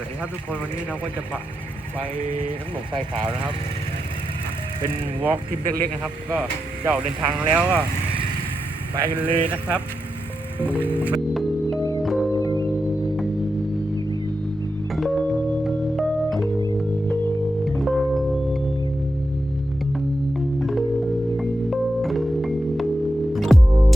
วัสดีครับทุกคนวันนี้เราก็จะไปไปน้ำตกทรายขาวนะครับ เป็นวอล์กทริปเล็กๆนะครับ ก็จะออกเดินทางแล้วก็ไปกันเลยนะครับ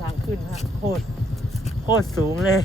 ทางขึ้นฮะโคตรโคตรสูงเลย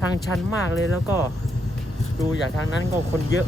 ทางชันมากเลยแล้วก็ดูจากทางนั้นก็คนเยอะ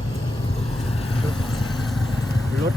รถ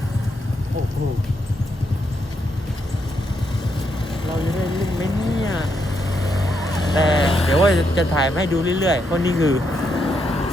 โอ้โหเราจะได้เล่นไหมเนี่ย แต่เดี๋ยวว่าจะถ่ายให้ดูเรื่อยๆ เพราะนี่คือ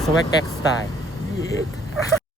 Swag X Style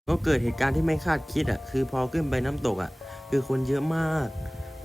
ก็เกิดเหตุการณ์ที่ไม่คาดคิดอะ คือพอขึ้นไปน้ำตกอะ คือคนเยอะมาก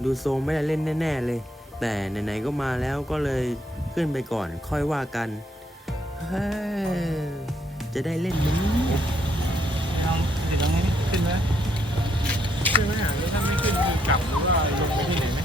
ดูโซมไม่ได้เล่นแน่ ๆ เลย แต่ไหนๆก็มาแล้วก็เลยขึ้นไปก่อนค่อยว่ากันเฮ้ยจะได้เล่นไหมเนี่ยเดี๋ยวตรงนี้ขึ้นไหมขึ้นไหมอะหรือถ้าไม่ขึ้นมีกลับหรือว่าลงไปที่ไหนไหม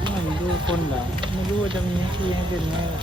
ไม่ดูคนเหรอไม่รู้ว่าจะมีที่ให้เป็นไหมล่ะ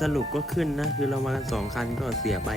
สรุปก็ขึ้นนะ คือเรามากันสองคันก็เสียไป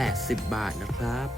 80 บาทนะครับ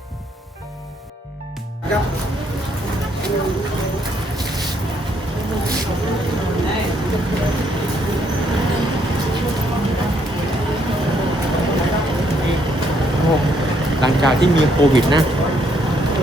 หลังจากที่มีโควิดนะ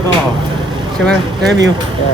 ก็ใช่ไหมใช่ไหมมิวใช่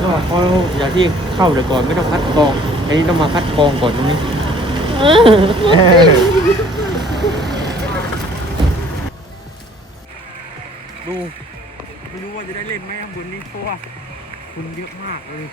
ก็พออย่างที่เข้าเดี๋ยวก่อนไม่ต้องคัดกรอง อันนี้ต้องมาคัดกรองก่อนตรงนี้ดู ไม่รู้ว่าจะได้เล่นไหมข้างบนนี้เพราะว่าคนเยอะมากเลย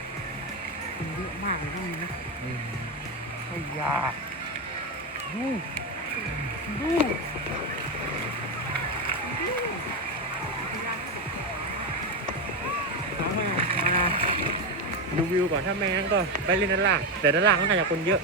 คนเยอะมากเลยต้องมีนะไอ้ยาดูดูเอามามาดูวิวก่อนถ้าไม่งั้นก็ไปเล่นด้านล่าง แต่ด้านล่างก็น่าจะคนเยอะ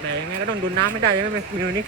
แต่ยังไงก็ต้องดูน้ำไม่ได้ใช่ไหมมิวนี่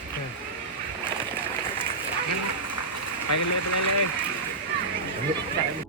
ไปกันเลยไปเลยเลย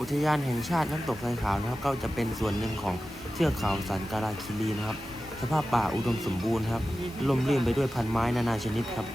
อุทยานแห่งชาติน้ำตกทรายขาวนะครับ ก็จะเป็นส่วนหนึ่งของเทือกเขาสันการาคิรีนะครับ สภาพป่าอุดมสมบูรณ์ครับล่มลื่นไปด้วยพันไม้นานาชนิดครับ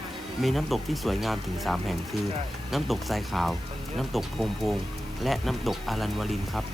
มีน้ำตกที่สวยงามถึง 3 แห่งคือ น้ำตกทรายขาว น้ำตกโพงโพง และน้ำตกอารันวลินครับ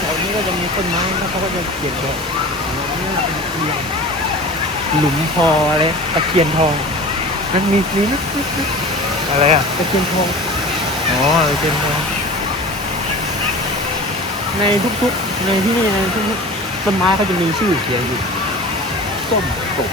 แถวนี้ก็จะมีต้นไม้แล้วเขาก็จะเขียนแบบหลุมพออะไรตะเคียนทอง นั่นมีมีนะ อะไรอะตะเคียนทองอ๋อตะเคียนทองในทุกๆในที่นี่ในทุกๆต้นไม้เขาจะมีชื่อเขียนอยู่ส้มตก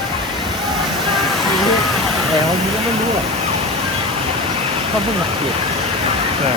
แต่เราก็ไม่รู้หรอกเขาเพิ่งสังเกตใช่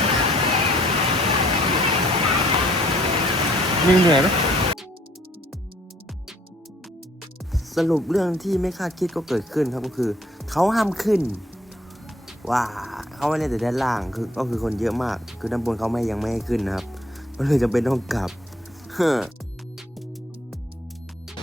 มีเหนื่อยไหมสรุปเรื่องที่ไม่คาดคิดก็เกิดขึ้นครับก็คือ เขาห้ามขึ้น ว่าเขาไม่เล่นแต่ด้านล่างคือก็คือคนเยอะมาก คือด้านบนเขาไม่ยังไม่ให้ขึ้นนะครับก็เลยจะเป็นต้องกลับเฮ้อ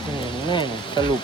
โอ้โหแม่งสรุป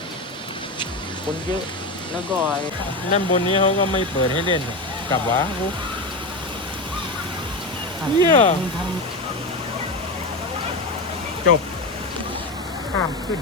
คนเยอะแล้วก็ไอ้นั่นบนนี้เขาก็ไม่เปิดให้เล่นหรอกกลับวะกูเฮียจบข้ามขึ้น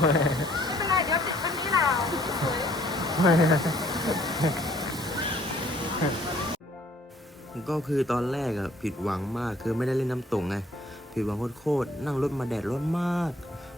ไม่เป็นไรเดี๋ยวติดอันนี้เราสวย ก็คือตอนแรกอะผิดหวังมากคือไม่ได้เล่นน้ำตกไงผิดหวังโคตรนั่งรถมาแดดร้อนมาก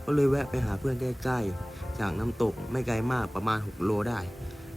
ก็เลยแวะไปหาเพื่อนใกล้ๆจากน้ำตกไม่ไกลมากประมาณ 6 โลได้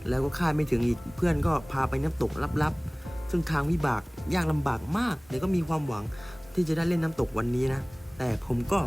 แล้วก็คาดไม่ถึงอีกเพื่อนก็พาไปน้ำตกลับๆ ซึ่งทางวิบากยากลำบากมากแต่ก็มีความหวังที่จะได้เล่นน้ำตกวันนี้นะ แต่ผมก็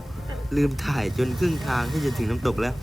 ลืมถ่ายจนครึ่งทางที่จะถึงน้ำตกแล้ว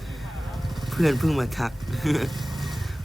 เพื่อนเพิ่งมาทัก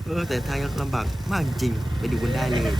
เออแต่ทางลำบากมากจริงไปดูกันได้เลย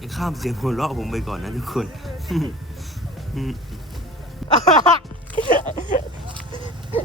ยังข้ามเสียงหัวเราะผมไปก่อนนะทุกคน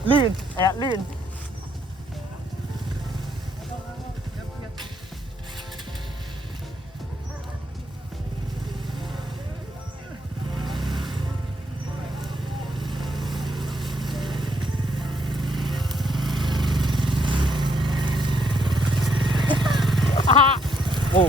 ลื่นแอะลื่น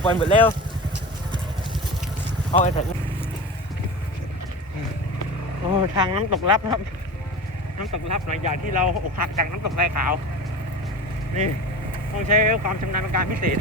ไปหมดแล้วเอาไอ้ถึงโอ้ทางน้ำตกลับครับ น้ำตกลับหลังจากที่เราอกหักจากน้ำตกทรายขาว นี่ต้องใช้ความชำนาญเป็นการพิเศษ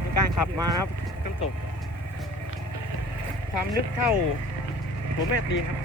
ในการขับมาครับน้ำตก ความลึกเท่าหัวแม่ตีครับ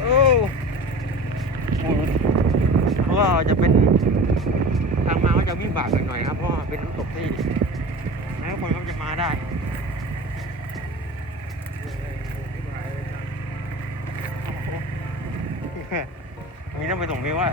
โอ้ ก็จะเป็นทางมาก็จะวิ่งบากหน่อยๆครับเพราะว่าเป็นน้ำตกที่แม้คนก็จะมาได้มีต้องไปส่งพี่ว่า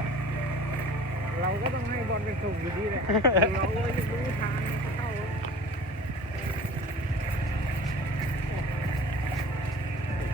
เราก็ต้องให้บอลไปส่งอยู่ดีแหละเราก็ไม่รู้ทางเข้า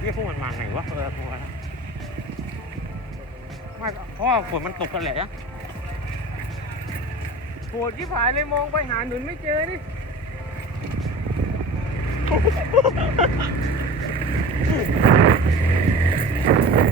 พี่พวกมันมาไงวะเออพวกมันไม่ เพราะว่าฝนมันตกกันแหละโหดที่ผายเลยมองไปหาหนุนไม่เจอนี่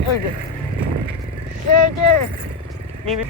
เอ้ยเจ๊เจ๊มีมี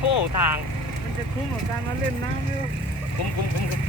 โอ้ทาง มันจะคุ้มกับการมาเล่นน้ำอยู่คุ้มคุ้มคุ้มคุ้ม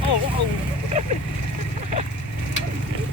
โอ้โอ้โอ้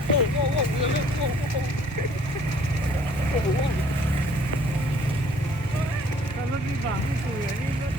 โอ้โอ้โอ้โอ้โอ้โอ้โอ้แต่ร ถมีฝังไม่สวยนี่รถ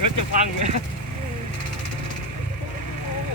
รถจะพังเนี่ย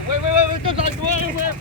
เว้ยเว้ยเว้ยจ้าสันด้วยเว้ย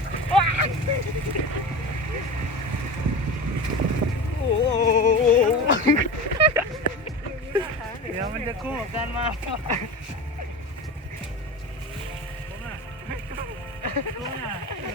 โอ้โหเดี๋ยวมันจะคุ้มกับการมา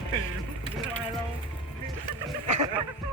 เอ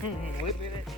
Hmm, wait a minute.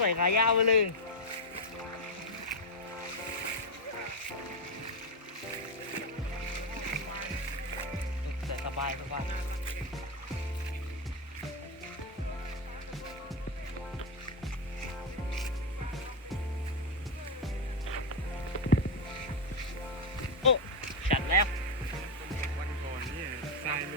สวยขายาวไปเลย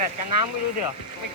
สัตว์กันน้ำไม่รู้เดี๋ยวไม่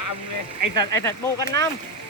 าเลยไอสัตว์ไอสัตว์โบกันน้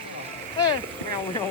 ำเออไม่เอาไม่เอา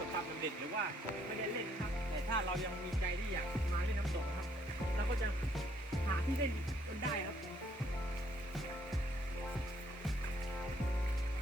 ประสบความสำเร็จหรือว่าไม่ได้เล่นนะครับ แต่ถ้าเรายังมีใจที่อยากมาเล่นน้ำตกนะครับ เราก็จะหาที่เล่นจนได้ครับ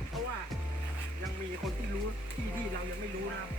เพราะว่ายังมีคนที่รู้ที่ที่เรายังไม่รู้นะครับ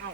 เอ้า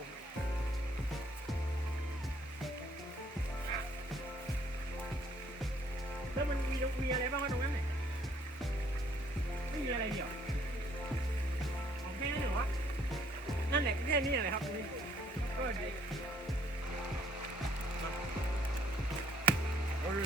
แล้วมันมีมีอะไรบ้างวะตรงนั้นเนี่ยไม่มีอะไรเดียว นั่นแหละแค่นี้แหละครับตรงนี้ก็ดี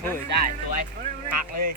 เออได้สวยเอาเลยเอาเลยหักเลย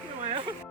ไม่ไหวแล้วกับ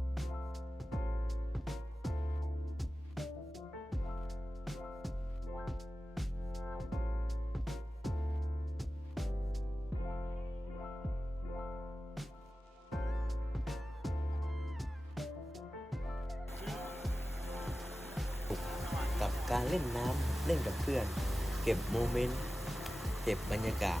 เมนต์เก็บบรรยากาศ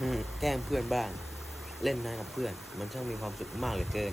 อืมแกล้งเพื่อนบ้าง เล่นน้ำกับเพื่อน มันช่างมีความสุขมากเหลือเกิน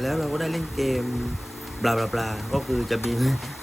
แล้วเราก็ได้เล่นเกมบลาบลาบลาก็คือจะมี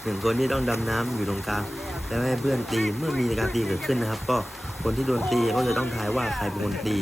หนึ่งคนที่ต้องดำน้ำอยู่ตรงกลาง แล้วให้เพื่อนตีเมื่อมีการตีเกิดขึ้นนะครับ ก็คนที่โดนตีก็จะต้องทายว่าใครเป็นคนตี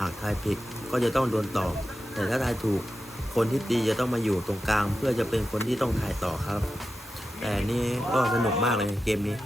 หากทายผิดก็จะต้องโดนตอแต่ถ้าทายถูกคนที่ตีจะต้องมาอยู่ตรงกลาง เพื่อจะเป็นคนที่ต้องทายต่อครับ แต่นี่ก็สนุกมากเลยเกมนี้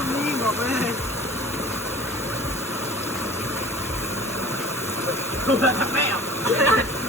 อุ้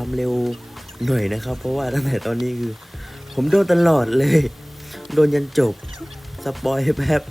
ความเร็วหน่อยนะครับ เพราะว่าตั้งแต่ตอนนี้คือ ผมโดนตลอดเลย โดนยันจบ สปอยแป๊บ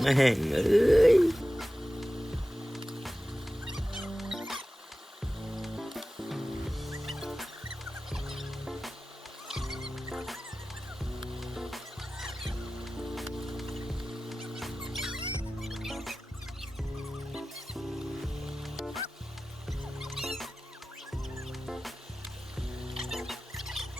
แม่งเอ้ย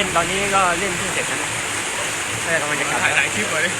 ล่นตอนนี้ก็เล่นเพิ่งเสร็จนะแต่กำลังจะกลับถ่ายหลายคลิปเลย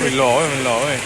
มันหล่อเว้ยมันหล่อเว้ย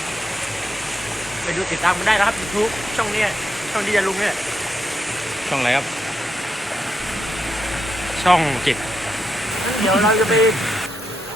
ไปดูติดตามกันได้นะครับยูทูบช่องเนี้ยช่องดีจะลุงเนี่ยช่องอะไรครับ ช่องจิตเดี๋ยวเราจะไป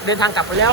เดินทางกลับไปแล้ว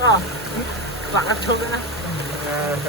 ก็ฝากรับชมด้วยนะ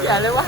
อย่าเลยวะ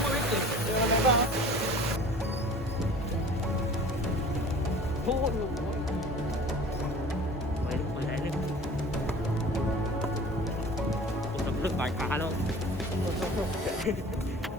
พูดไม่เก่งเจออะไรบ้าง พูดหนูไปไปไหนเลยผมทำเรื่องปลายขาแล้ว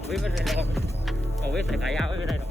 ไม่เป็นไรหรอกเอาไว้ใส่ขายาวไม่เป็นไรหรอก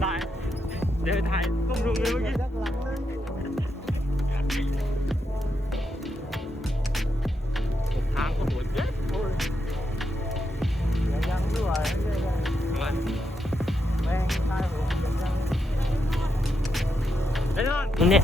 ได้เดี๋ยวถ่ายต้องลงเลยเมื่อกี้ ไอ้นอนตรงนี้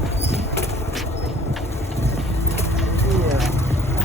ที่อะ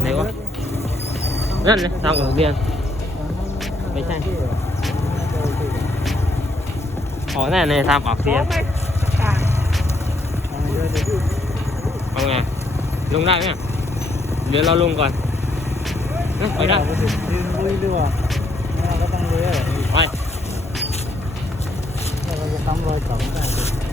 ไหนวะนั่นเลยทางของเบียน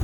ไ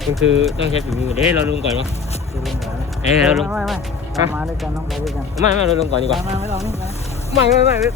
ม่ใช่ที่อะอ๋อแน่ในทางออกเสียนเอาไปเลยดิเอาไงลงได้ไหมเดี๋ยวเราลงก่อนเอ้ยไปได้เอาสิยืนลุยดีกว่าไม่เอาก็ต้องลุยอะไปเราจะทำรอยต่อไม่ได้ดิฮะเดี๋ยวมันติดมันคือต้องใช้ฝีมือเดี๋ยวให้เราลงก่อนวะจะลงเหรอเอ้ยเราลงไม่ไม่ไม่มาด้วยกันน้องไปด้วยกันไม่ไม่เราลงก่อนดีกไปว่ามาไม่ลองนี่นะไม่ไม่ไม่ไม่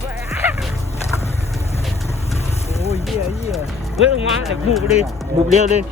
โอ้ยเยี่ยเยี่ยเฮ้ยลงมาแต่บุบเลยบุบเร็วเลย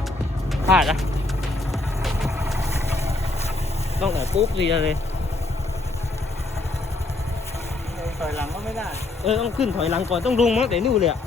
พลาดอะต้องแต่ปุ๊บเรียเลยต่อยหลังก็ไม่ได้ เออต้องขึ้นถอยหลังก่อนต้องลงมาตั้งแต่นู่นเลยอะ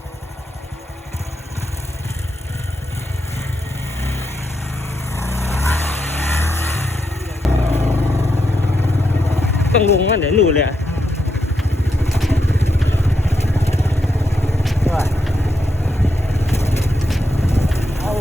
ต้องลงมันเลยอะด้วยโอ้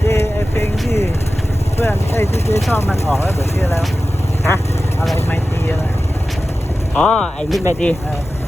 เจไอเพลงที่เพื่อนที่เจชอบมันออกแล้วเดี๋ยวชื่ออะไรวฮะอะไรไมตีอะไรอ๋อไอ้มิดไมตี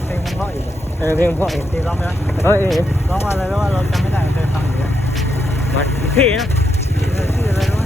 เออเพลงมันเพราะอีกเออเพลงพ่อเองตีร้องไหมวะเฮ้ยเอ้ยร้องว่าอะไรแล้วว่าเราจำไม่ได้เคยฟังอยู่อะมันเท่นะเออชื่ออะไรรู้ไหม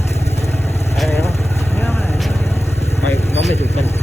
อะไรวะเนื้อมันไหนเนื้อมันไปน้องไม่ถูกกันมัน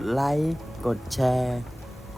ดไลค์กดแชร์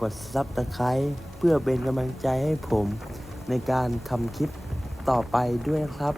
กดซับตะไคร้เพื่อเป็นกำลังใจให้ผม ในการทำคลิปต่อไปด้วยนะครับ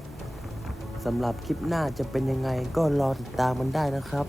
สำหรับคลิปหน้าจะเป็นยังไงก็รอติดตามมันได้นะครับ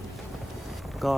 ก็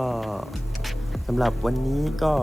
สำหรับวันนี้ก็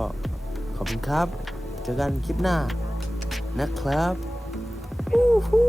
ขอบคุณครับ เจอกันคลิปหน้านะครับอู้หู